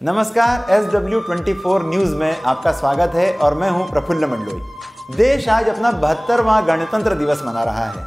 नमस्कार S W twenty four news में आपका स्वागत है और मैं हूँ प्रफुल्ल मंडलोई देश आज अपना बहत्तरवा गणतंत्र दिवस मना रहा है।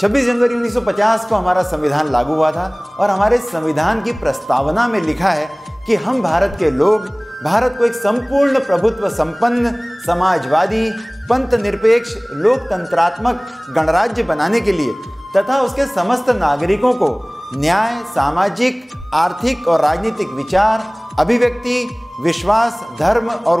26 जनवरी 1950 को हमारा संविधान लागू हुआ था और हमारे संविधान की प्रस्तावना में लिखा है कि हम भारत के लोग, भारत को एक संपूर्ण प्रभुत्व, संपन्न, समाजवादी, पंथ निरपेक्ष, लोकतंत्रात्मक गणराज्य बनाने के लिए तथा उसके समस्त नागरिकों को न्याय, सामाजिक, आर्थिक और राजनीतिक विचार अभिव्यक्ति, विश्वास, धर्म और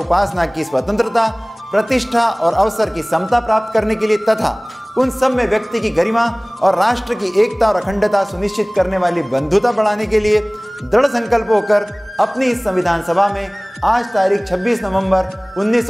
उपासना की स्वतंत्रता, प्रतिष्ठा और अवसर की समता प्राप्त करने के लिए तथा उन सब में व्यक्ति की गरिमा और राष्ट्र की एकता और अखंडता सुनिश्चित करने वाली बंधुता बढ़ाने के लिए दृढ़ संकल्प होकर अपनी इस संविधान सभा में आज तारीख 26 नवंबर उन्नीस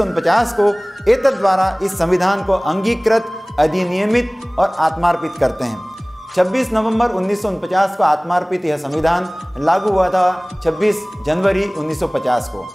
को एतद द्वारा इस संविधान को अंगीकृत, अधिनियमित और आत्मार्पित करते हैं। 26 नवंबर उन्नीस सौ पचास को आत्मार्पित यह संविधान लागू हुआ था 26 जनवरी 1950 को।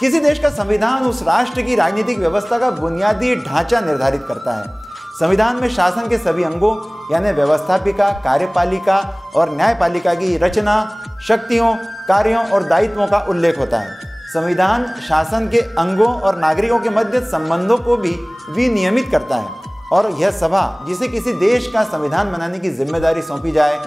किसी देश का संविधान उस राष्ट्र की राजनीतिक व्यवस्था का बुनियादी ढांचा निर्धारित करता है। संविधान में शासन के सभी अंगों, यानी व्यवस्थापिका, कार्यपालिका और न्यायपालिका की रचना, शक्तियों, कार्यों और दायित्वों का उल्लेख होता है। संविधान शासन के अंगों और नागरिकों के मध्य संबंधों को भी विनियमित करता है। और यह सभा जिसे किसी देश का संविधान बनाने की ज़िम्मेदारी सौंपी जाए,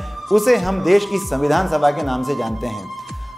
उसे हम देश की संविधान सभा के नाम से जानते हैं।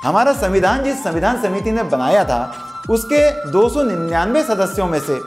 हमारा संविधान जिस संविधान समिति ने बनाया था, उसके दो सौ निन्यानवे सदस्यों में से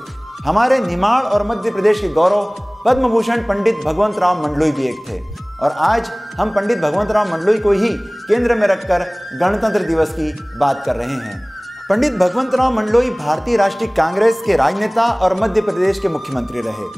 हमारे निमाड़ और मध्य प्रदेश के गौरव पद्म भूषण पंडित भगवंत राव मंडलोई भी एक थे। और आज हम पंडित भगवंत राव मंडलोई को ही केंद्र में रखकर गणतंत्र दिवस की बात कर रहे हैं। पंडित भगवंत राव मंडलोई भारतीय राष्ट्रीय कांग्रेस के राजनेता और मध्य प्रदेश के मुख्यमंत्री रहे।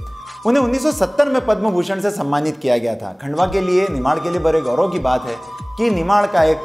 उन्हें 1970 में पद्म भूषण से सम्मानित किया गया था। खंडवा के लिए, निमाड़ के लिए बड़े गौरव की बात है कि निमाड़ का एक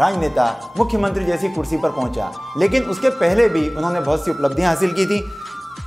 राजनेता मुख्यमंत्री जैसी कुर्सी पर पहुँचा। लेकिन उसके पहले भी उन्होंने बहुत सी उपलब्धियाँ हासिल की थी।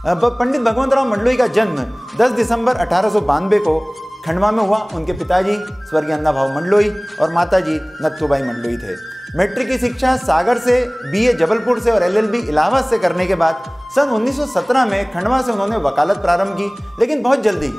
पंडित भगवंत राव मंडलोई का जन्म 10 दिसंबर अठारह सौ बानबे को खंडवा में हुआ उनके पिताजी, स्वर्गीय अन्ना भाव मंडलोई और माताजी नथुबाई मंडलोई थे। मैट्रिक की शिक्षा सागर से बीए जबलपुर से और एलएलबी इलाहाबाद से करने के बाद सन 1917 में खंडवा से उन्होंने वकालत प्रारंभ की, लेकिन बहुत जल्दी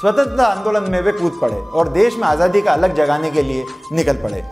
स्वतंत्रता आंदोलन में वे कूद पड़े और देश में आज़ादी का अलग जगाने के लिए निकल पड़े।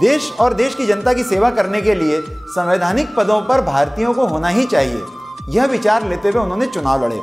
देश और देश की जनता की सेवा करने के लिए संवैधानिक पदों पर भारतीयों को होना ही चाहिए, यह विचार लेते हुए उन्होंने चुनाव लड़े।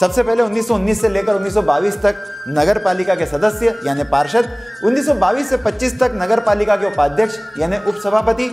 सबसे पहले 1919 से लेकर 1922 तक नगर पालिका के सदस्य, यानी पार्षद 1922 से 25 तक नगर पालिका के उपाध्यक्ष, यानी उपसभापति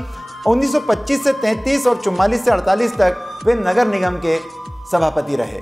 1925 से 33 और 44 से 48 तक वे नगर निगम के सभापति रहे।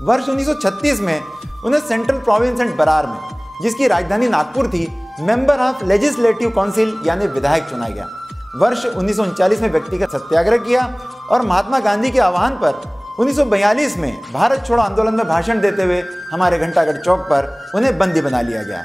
वर्ष 1936 में उन्हें सेंट्रल प्रोविंस एंड बरार में, जिसकी राजधानी नागपुर थी, मेंबर ऑफ़ लेजिस्लेटिव काउंसिल, यानी विधायक चुना गया। वर्ष उन्नीस में व्यक्तिगत सत्याग्रह किया और महात्मा गांधी के आह्वान पर 1942 में भारत छोड़ो आंदोलन में भाषण देते हुए हमारे घंटागढ़ चौक पर उन्हें बंदी बना लिया गया।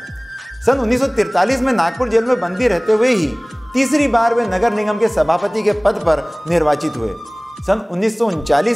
सन 1943 में नागपुर जेल में बंदी रहते हुए ही तीसरी बार वे नगर निगम के सभापति के पद पर निर्वाचित हुए। सन उन्नीस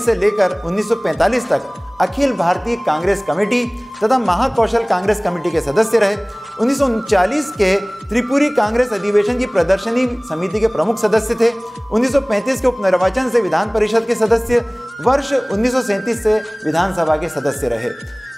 से लेकर 1945 तक अखिल भारतीय कांग्रेस कमेटी तथा महाकौशल कांग्रेस कमेटी के सदस्य रहे। उन्नीस के त्रिपुरी कांग्रेस अधिवेशन की प्रदर्शनी समिति के प्रमुख सदस्य थे। 1935 के उपनिर्वाचन से विधान परिषद के सदस्य, वर्ष उन्नीस सौ सैंतीस से विधानसभा के सदस्य रहे।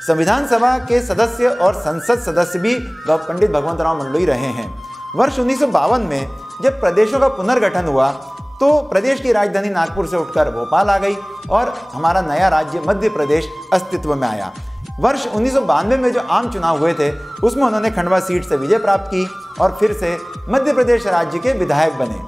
संविधान सभा के सदस्य और संसद सदस्य भी पंडित भगवंत राव मंडलोई रहे हैं। वर्ष उन्नीस सौ बावन में जब प्रदेशों का पुनर्गठन हुआ तो प्रदेश की राजधानी नागपुर से उठकर भोपाल आ गई और हमारा नया राज्य मध्य प्रदेश अस्तित्व में आया। वर्ष उन्नीस में जो आम चुनाव हुए थे, उसमें उन्होंने खंडवा सीट से विजय प्राप्त की और फिर से मध्य प्रदेश राज्य के विधायक बने।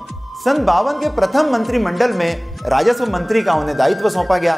सन बावन के प्रथम मंत्रिमंडल में राजस्व मंत्री का उन्हें दायित्व सौंपा गया।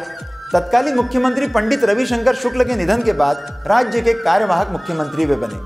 तत्कालीन मुख्यमंत्री पंडित रविशंकर शुक्ल के निधन के बाद राज्य के कार्यवाहक मुख्यमंत्री वे बने।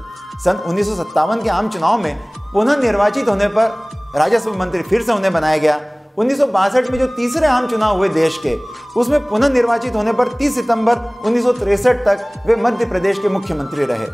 सन उन्नीस सौ सत्तावन के आम चुनाव में पुनः निर्वाचित होने पर राजस्व मंत्री फिर से उन्हें बनाया गया। उन्नीस में जो तीसरे आम चुनाव हुए देश के, उसमें पुनः निर्वाचित होने पर 30 सितंबर उन्नीस तक वे मध्य प्रदेश के मुख्यमंत्री रहे।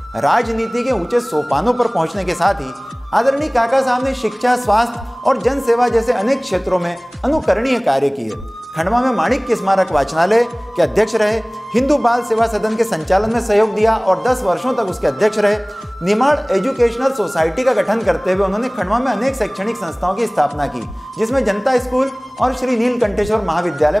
राजनीति के ऊँचे सोपानों पर पहुँचने के साथ ही आदरणीय काका साहब ने शिक्षा, स्वास्थ्य और जन सेवा जैसे अनेक क्षेत्रों में अनुकरणीय कार्य किए। खंडवा में माणिक्य स्मारक वाचनालय के अध्यक्ष रहे, हिंदू बाल सेवा सदन के संचालन में सहयोग दिया और 10 वर्षों तक उसके अध्यक्ष रहे। निमाड़ एजुकेशनल सोसाइटी का गठन करते हुए उन्होंने खंडवा में अनेक शैक्षणिक संस्थाओं की स्थापना की, जिसमें जनता स्कूल और श्री नीलकंठेश्वर महाविद्यालय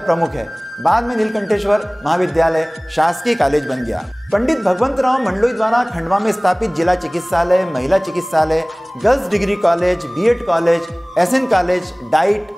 प्रमुख है। बाद में नीलकंठेश्वर महाविद्यालय शासकीय कॉलेज बन गया। पंडित भगवंत राव मंडलोई द्वारा खंडवा में स्थापित जिला चिकित्सालय, महिला चिकित्सालय, girls degree college, BEd college, SN college, diet,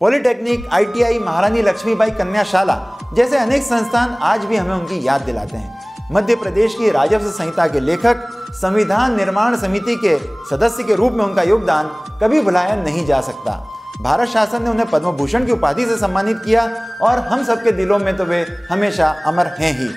polytechnic, ITI, Maharani Lakshmibai कन्याशाला जैसे अनेक संस्थान आज भी हमें उनकी याद दिलाते हैं। मध्य प्रदेश की राजस्व संहिता के लेखक संविधान निर्माण समिति के सदस्य के रूप में उनका योगदान कभी भुलाया नहीं जा सकता। भारत शासन ने उन्हें पद्म भूषण की उपाधि से सम्मानित किया और हम सबके दिलों में तो वे हमेशा अमर हैं ही।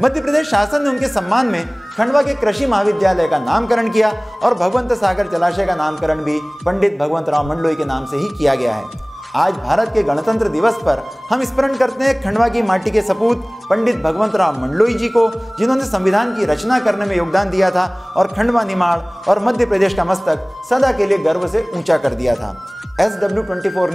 मध्य प्रदेश शासन ने उनके सम्मान में खंडवा के कृषि महाविद्यालय का नामकरण किया और भगवंत सागर जलाशय का नामकरण भी पंडित भगवंत राव मंडलोई के नाम से ही किया गया है। आज भारत के गणतंत्र दिवस पर हम स्मरण करते हैं खंडवा की माटी के सपूत पंडित भगवंत राम मंडलोई जी को, जिन्होंने संविधान की रचना करने में योगदान दिया था और खंडवा निमाड़ और मध्य प्रदेश का मस्तक सदा के लिए गर्व से ऊँचा कर दिया था। S W twenty four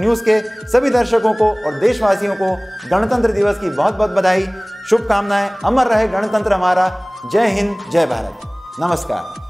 news के सभी दर्शकों को और देशवासियों को गणतंत्र दिवस की बहुत बहुत बधाई। शुभकामनाएँ। अमर रहे गणतंत्र हमारा। जय हिंद, जय भारत। नमस्कार।